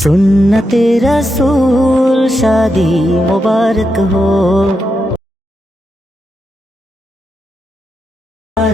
সুন্নতে রসুল শাদি মুবারক হো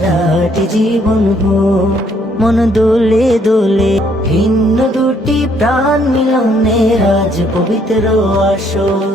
রাত জীবন হো মন দোলে দোলে ভিন্ন দুটি প্রাণ মিলনে রাজ পবিত্র আসর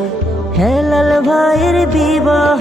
হেলাল ভাইয়ের বিবাহ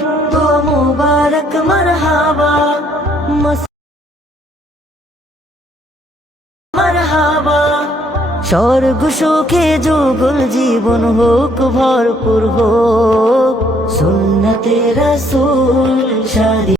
স্বর্গ সুখে যুগল জীবন হোক, ভরপুর হোক। সুন্নতে রসুল শাদি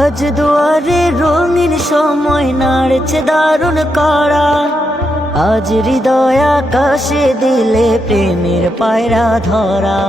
আজ দুয়ারে রঙিন সময় নাড়ছে দারুণ করা আজ হৃদয় আকাশে দিলে প্রেমের পায়রা ধরা।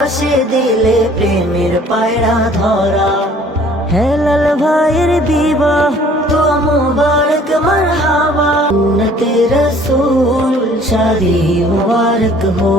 আকাশে দিলে প্রেমের পায়রা ধরা। হেলাল ভাইয়ের বিবাহ তো মুবারক, মারহাবা। উন্নতে রসুল, শাদি মুবারক হো।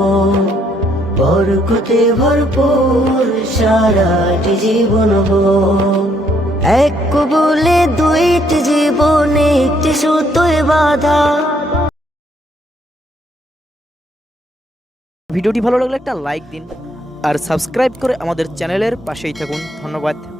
বরকতে ভরপুর, সারাটি জীবন হো। এক কবুলে দুইটি জীবনে, একটি সুতোয় বাধা। ভিডিওটি ভালো লাগলে একটা লাইক দিন। আর সাবস্ক্রাইব করে আমাদের চ্যানেলের পাশেই থাকুন। ধন্যবাদ।